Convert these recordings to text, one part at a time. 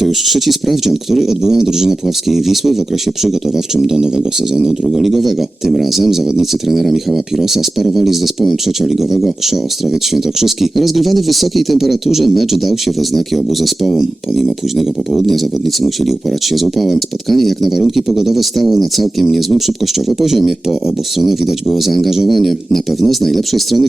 To już trzeci sprawdzian, który odbyła drużyna Puławskiej Wisły w okresie przygotowawczym do nowego sezonu drugoligowego. Tym razem zawodnicy trenera Michała Pirosa sparowali z zespołem trzecioligowego Krzo Ostrowiec Świętokrzyski. Rozgrywany w wysokiej temperaturze mecz dał się we znaki obu zespołom. Pomimo późnego popołudnia zawodnicy musieli uporać się z upałem. Spotkanie jak na warunki pogodowe stało na całkiem niezłym szybkościowo poziomie. Po obu stronach widać było zaangażowanie. Na pewno z najlepszej strony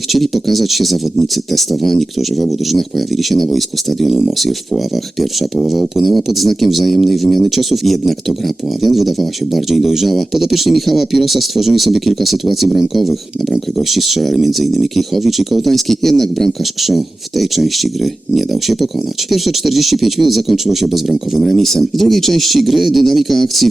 chcieli pokazać się zawodnicy testowani, którzy w obu drużynach pojawili się na boisku stadionu Mosir w Puławach. Pierwsza połowa upłynęła pod znakiem wzajemnej wymiany ciosów, jednak to gra Puławian wydawała się bardziej dojrzała. Podopieczni Michała Pirosa stworzyli sobie kilka sytuacji bramkowych. Na bramkę gości strzelali m.in. Klichowicz i Kołtański, jednak bramkarz Krzo w tej części gry nie dał się pokonać. Pierwsze 45 minut zakończyło się bezbramkowym remisem. W drugiej części gry dynamika akcji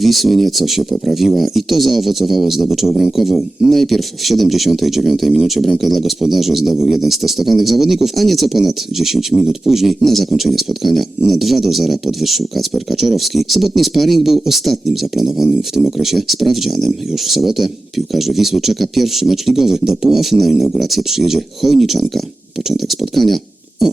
Wisły nieco się poprawiła i to zaowocowało zdobyczą bramkową. Najpierw w 79 minucie bramkę dla gospodarzy zdobył jeden z testowanych zawodników, a nieco ponad 10 minut później na zakończenie spotkania na 2 do 0 podwyższył Kacper Kaczorowski. Sobotni sparring był ostatnim zaplanowanym w tym okresie sprawdzianem. Już w sobotę piłkarzy Wisły czeka pierwszy mecz ligowy. Do Puław na inaugurację przyjedzie Chojniczanka. Początek spotkania o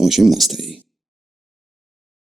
18.